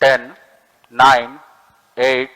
Ten nine eight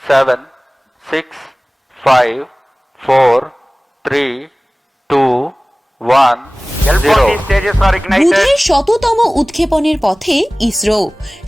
seven six five four three two one zero L40 stages are ignited. বুধের শততম উৎক্ষেপণের পথে ইসরো।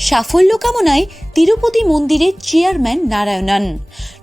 সাফল্য কামনায় তিরুপতি মন্দিরের চেয়ারম্যান নারায়ণন।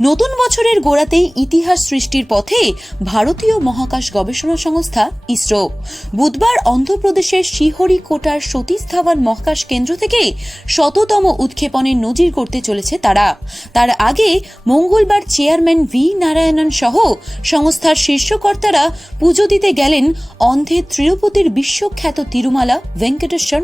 নতুন বছরের গোড়াতেই ইতিহাস সৃষ্টির পথে ভারতীয় মহাকাশ গবেষণা সংস্থা ইসরো। বুধবার অন্ধ্রপ্রদেশের শ্রীহরিকোটার সতীশ ধাওয়ান মহাকাশ কেন্দ্র থেকে শততম উৎক্ষেপণের নজির করতে চলেছে তারা। তার আগে মঙ্গলবার চেয়ারম্যান ভি নারায়ণন সহ সংস্থার শীর্ষকর্তারা পুজো দিতে গেলেন অন্ধ্রের তিরুপতির বিশ্বখ্যাত তিরুমালা ভেঙ্কটেশ্বর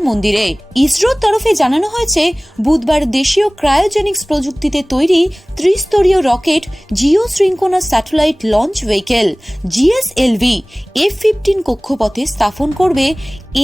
মন্দিরে। ইসরোর তরফে জানানো হয়েছে, বুধবার দেশীয় ক্রায়োজেনিক্স প্রযুক্তিতে তৈরি ত্রিস্তরীয় রকেট জিও শৃঙ্খলা satellite launch vehicle, GSLV, F fifteen কক্ষপথে স্থাপন করবে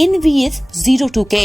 এনভিএস জিরো টুকে।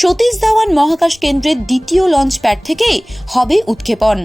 সতীশ ধাওয়ান মহাকাশ কেন্দ্রের দ্বিতীয় লঞ্চ প্যাড থেকে হবে উৎক্ষেপণ।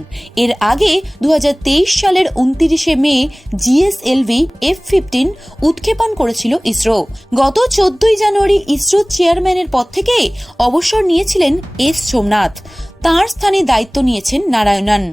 এর আগে দু হাজার তেইশ সালের উনত্রিশে মে জিএসএলভি এফ ফিফটিন উৎক্ষেপণ করেছিল ইসরো। গত চোদ্দই জানুয়ারি ইসরো চেয়ারম্যানের পদ থেকে অবসর নিয়েছিলেন এস সোমনাথ। তাঁর স্থানে দায়িত্ব নিয়েছেন নারায়ণন।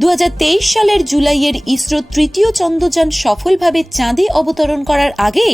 দু হাজার তেইশ সালের জুলাইয়ের ইসরো তৃতীয় চন্দ্রযান সফলভাবে চাঁদে অবতরণ করার আগে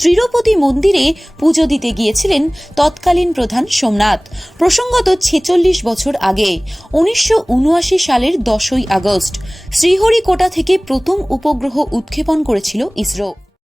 ত্রিরুপতি মন্দিরে পুজো দিতে গিয়েছিলেন তৎকালীন প্রধান সোমনাথ, প্রসঙ্গত ছেচল্লিশ বছর আগে, উনিশশো উনআশি সালের দশই আগস্ট। শ্রীহরিকোটা থেকে প্রথম উপগ্রহ উৎক্ষেপণ করেছিল ইসরো।